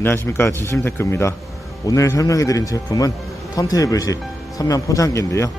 안녕하십니까. 지심테크입니다. 오늘 설명해드린 제품은 턴테이블식 삼면 포장기인데요.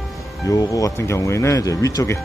요거 같은 경우에는 이제 위쪽에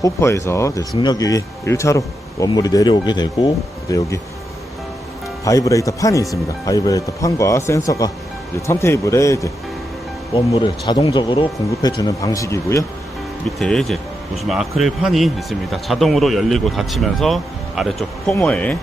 호퍼에서 이제 중력이 1차로 원물이 내려오게 되고 이제 여기 바이브레이터 판이 있습니다. 바이브레이터 판과 센서가 이제 턴테이블에 이제 원물을 자동적으로 공급해주는 방식이고요. 밑에 이제 보시면 아크릴 판이 있습니다. 자동으로 열리고 닫히면서 아래쪽 포머에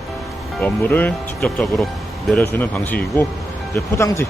원물을 직접적으로 내려주는 방식이고 이제 포장지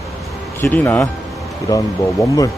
길이나 이런 뭐 원물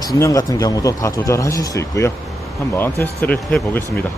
중량 같은 경우도 다 조절하실 수 있고요. 한번 테스트를 해 보겠습니다.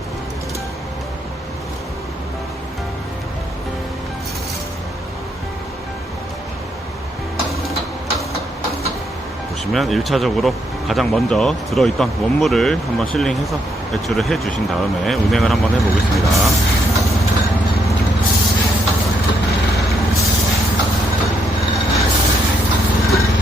보시면 1차적으로 가장 먼저 들어있던 원물을 한번 실링해서 배출을 해 주신 다음에 운행을 한번 해 보겠습니다.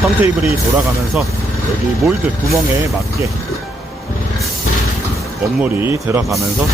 턴테이블이 돌아가면서 여기 몰드 구멍에 맞게 원물이 들어가면서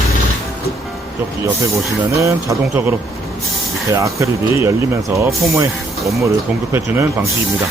여기 옆에 보시면은 자동적으로 밑에 아크릴이 열리면서 포모에 원물을 공급해주는 방식입니다.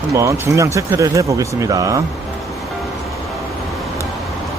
한번 중량 체크를 해 보겠습니다.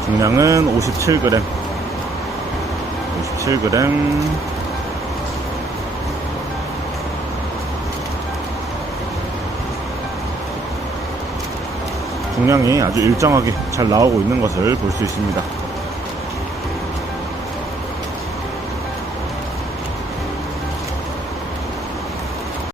중량은 57g. 57g. 중량이 아주 일정하게 잘 나오고 있는 것을 볼 수 있습니다.